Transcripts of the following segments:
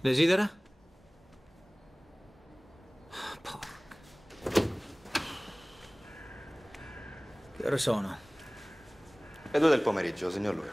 Desidera? Porca. Che ore sono? Le due del pomeriggio, signor lui.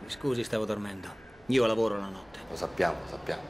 Mi scusi, stavo dormendo. Io lavoro la notte. Lo sappiamo, lo sappiamo.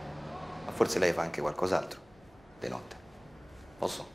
Ma forse lei fa anche qualcos'altro. Di notte. Posso?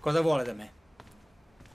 Cosa vuole da me?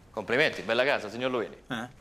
Complimenti, bella casa, signor Luini. Eh?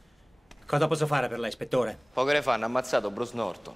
Cosa posso fare per lei, ispettore? Poche ore fa hanno ammazzato Bruce Norton.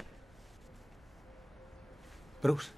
Bruce?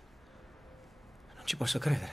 Non ci posso credere.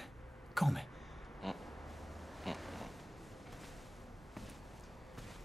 Come?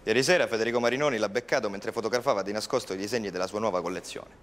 Ieri sera Federico Marinoni l'ha beccato mentre fotografava di nascosto i disegni della sua nuova collezione.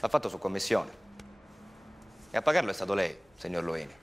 L'ha fatto su commissione. E a pagarlo è stato lei, signor Luini.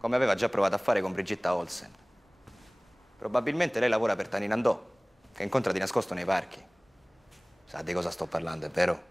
Come aveva già provato a fare con Brigitta Olsen. Probabilmente lei lavora per Tani Nandò, che incontra di nascosto nei parchi. Sa di cosa sto parlando, è vero?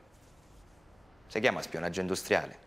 Si chiama spionaggio industriale.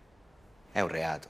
È un reato.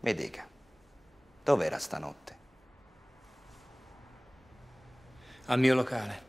Mi dica, dov'era stanotte? Al mio locale.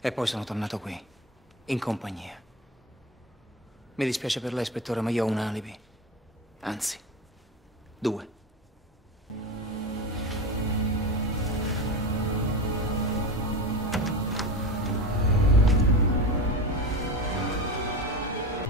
E poi sono tornato qui, in compagnia. Mi dispiace per lei, ispettore, ma io ho un alibi. Anzi, due.